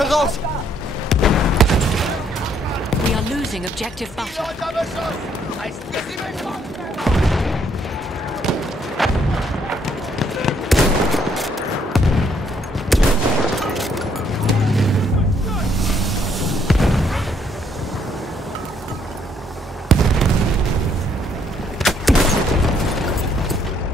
Granate raus! We are losing objective butter.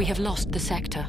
We have lost the sector.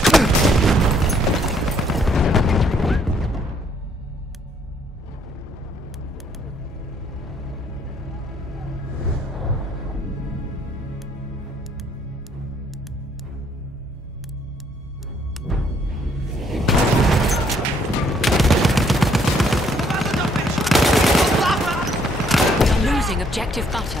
Objective butter.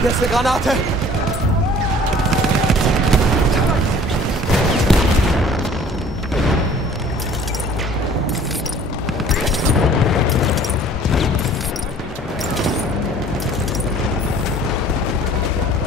Hier ist eine Granate!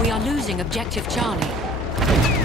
We are losing objective Charlie.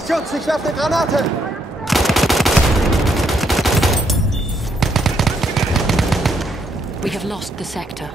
Jungs, ich werfe eine Granate! We have lost the sector.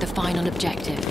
The final objective.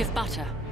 Objective butter.